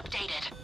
updated.